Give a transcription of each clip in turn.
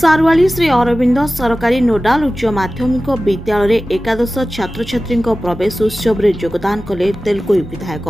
सारवाली श्री अरविन्द सरकारी नोडाल उच्चमामिक विद्याल एकादश छात्रछ प्रवेश उत्सवले जोदान कले तेलकु विधायक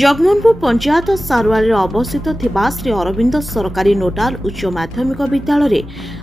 জগমোহনপুর পঞ্চায়েত সারওয়ারে অবস্থিত থাকা শ্রী অরবিন্দ সরকারি নোডাল উচ্চ মাধ্যমিক বিদ্যালয়ে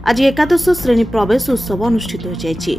আজ একাদশ শ্রেণী প্রবেশ উৎসব অনুষ্ঠিত হয়েছে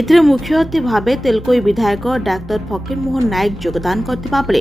এতে মুখ্য অতিথি ভাবে তেলকোই বিধায়ক ডাক্তার ফকিরমোহন নায়ক যোগদান করে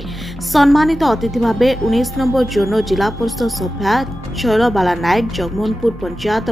সম্মানিত অতিথি ভাবে উনিশ নম্বর জোন জেলা পরিষদ সভা শৈলবালা নায়ক জগমোহনপুর পঞ্চায়েত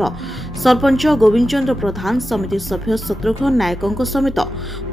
সরপঞ্চ গোবিন্দচন্দ্র প্রধান সমিতি সভ্য ଶତ୍ରୁଘ୍ନ নায়ক সমেত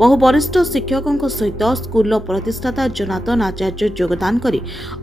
বহু বরিষ্ঠ শিক্ষক সহ স্কুল প্রতিষ্ঠাতা জনাতন আচার্য যোগদান ଆହ୍ୱାନ କରି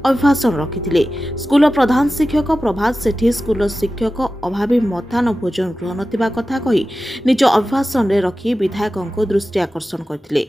ଅଭିଭାଷଣ ରଖିଥିଲେ ସ୍କୁଲର ପ୍ରଧାନ ଶିକ୍ଷକ ପ୍ରଭାତ ସେଠୀ ସ୍କୁଲର ଶିକ୍ଷକ ଅଭାବୀ ମଧ୍ୟାହ୍ନ ଭୋଜନ ଗୃହ ନଥିବା କଥା କହି ନିଜ ଅଭିଭାଷଣରେ ରଖି ବିଧାୟକଙ୍କୁ ଦୃଷ୍ଟି ଆକର୍ଷଣ କରିଥିଲେ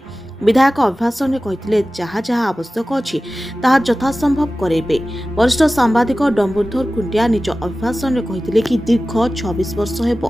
ବିଧାୟକ ଅଭିଭାଷଣରେ କହିଥିଲେ ଯାହା ଯାହା ଆବଶ୍ୟକ ଅଛି ତାହା ଯଥାସମ୍ଭବ କରାଇବେ ବରିଷ୍ଠ ସାମ୍ବାଦିକ ଡମ୍ବୁର୍ଦ୍ଧର ଖୁଣ୍ଟିଆ ନିଜ ଅଭିଭାଷଣରେ କହିଥିଲେ କି ଦୀର୍ଘ ଛବିଶ ବର୍ଷ ହେବ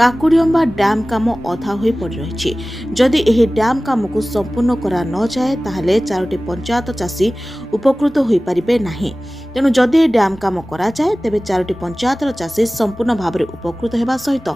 କାକୁଡ଼ିଅମ୍ବା ଡ୍ୟାମ୍ କାମ ଅଧା ହୋଇ ପଡ଼ି ରହିଛି ଯଦି ଏହି ଡ୍ୟାମ୍ କାମକୁ ସମ୍ପୂର୍ଣ୍ଣ କରା ନଯାଏ ତାହେଲେ ଚାରୋଟି ପଞ୍ଚାୟତ ଚାଷୀ ଉପ ଉପକୃତ ହୋଇପାରିବେ ନାହିଁ ତେଣୁ ଯଦି ଏ ଡ୍ୟାମ୍ କାମ କରାଯାଏ ତେବେ ଚାରୋଟି ପଞ୍ଚାୟତର ଚାଷୀ ସମ୍ପୂର୍ଣ୍ଣ ଭାବରେ ଉପକୃତ ହେବା ସହିତ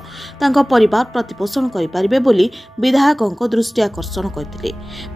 ତାଙ୍କ ପରିବାର ପ୍ରତିପୋଷଣ କରିପାରିବେ ବୋଲି ବିଧାୟକଙ୍କ ଦୃଷ୍ଟି ଆକର୍ଷଣ କରିଥିଲେ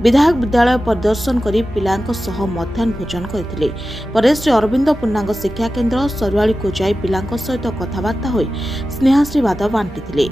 ବିଧାୟକ ବିଦ୍ୟାଳୟ ପରିଦର୍ଶନ କରି ପିଲାଙ୍କ ସହ ମଧ୍ୟାହ୍ନ ଭୋଜନ କରିଥିଲେ ପରେ ଶ୍ରୀ ଅରବିନ୍ଦ ପୂର୍ଣ୍ଣାଙ୍ଗ ଶିକ୍ଷା କେନ୍ଦ୍ର ସରୁଆଳିକୁ ଯାଇ ପିଲାଙ୍କ ସହିତ କଥାବାର୍ତ୍ତା ହୋଇ ସ୍ନେହାଶ୍ରୀବାଦ ବାଣ୍ଟିଥିଲେ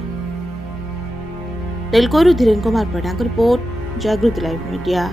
ତେଲକୋରୁ ଧୀରେନ୍ କୁମାର ପଟ୍ଟାଙ୍କ ରିପୋର୍ଟ ଜାଗୃତି ଲାଇଭ୍ ମିଡିଆ